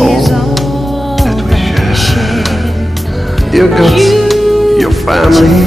all that we share. You got your family,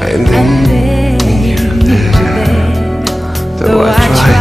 and then you're there. Though I try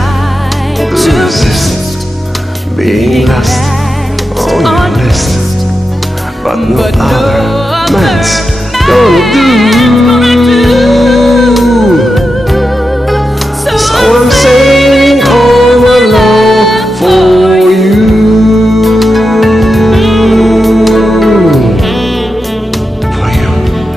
to resist being last on your list, but no other man's gonna do.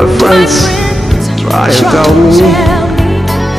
My friends, try and tell me.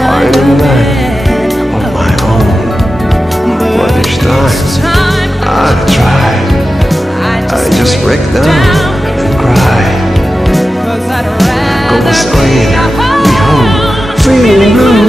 Find a man of my own. But each time I try I just break down and cry. Go to straight, be home, feeling blue.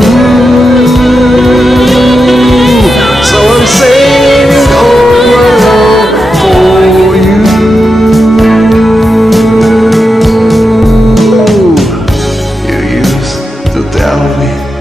tell me.